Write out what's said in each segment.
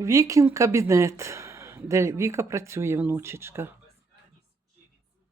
Вікін кабінет, де Віка працює, внучечка.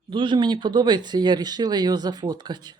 Дуже мені подобається, я вирішила його зафоткати.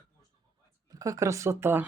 Така красота.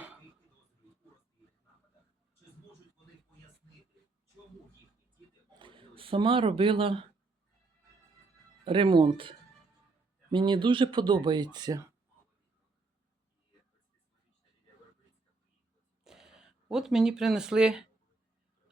Сама робила ремонт. Мені дуже подобається. От мені принесли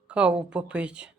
каву попити.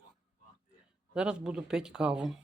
Зараз буду пити каву.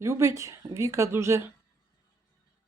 Любить Віка дуже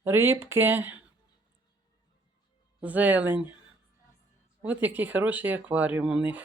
рибки, зелень. От який хороший акваріум у них.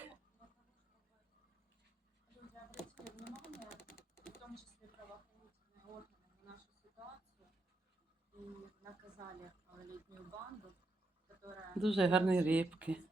обратите внимание, в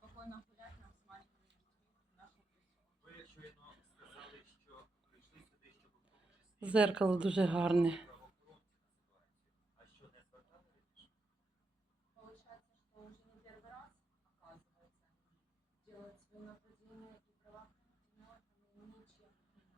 ничем не наказали.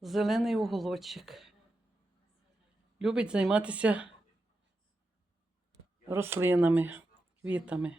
Зелений уголочок. Любить займатися рослинами, квітами.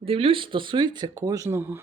Дивлюсь, стосується кожного.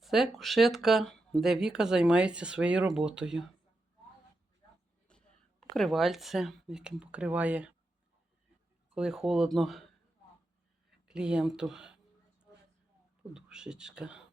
Це кушетка, де Віка займається своєю роботою. Покривальце, яким покриває, коли холодно клієнту. Подушечка.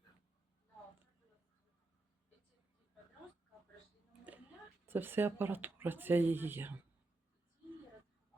Це все апаратура, ця її.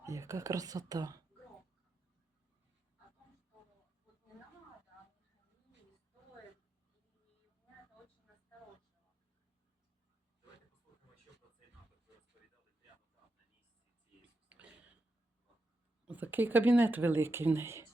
Яка красота. Такий кабінет великий в неї.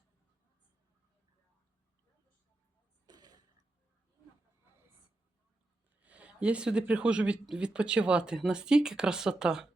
Я сюди приходжу відпочивати. Настільки красота.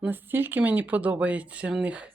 Настільки мені подобається в них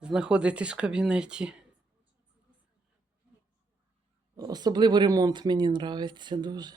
знаходитись в кабінеті. Особливо ремонт мені подобається дуже.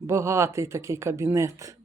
Багатий такий кабінет.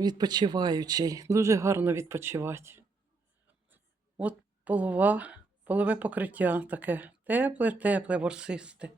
Відпочиваючий. Дуже гарно відпочивати. От полова, полове покриття таке тепле, тепле, ворсисте.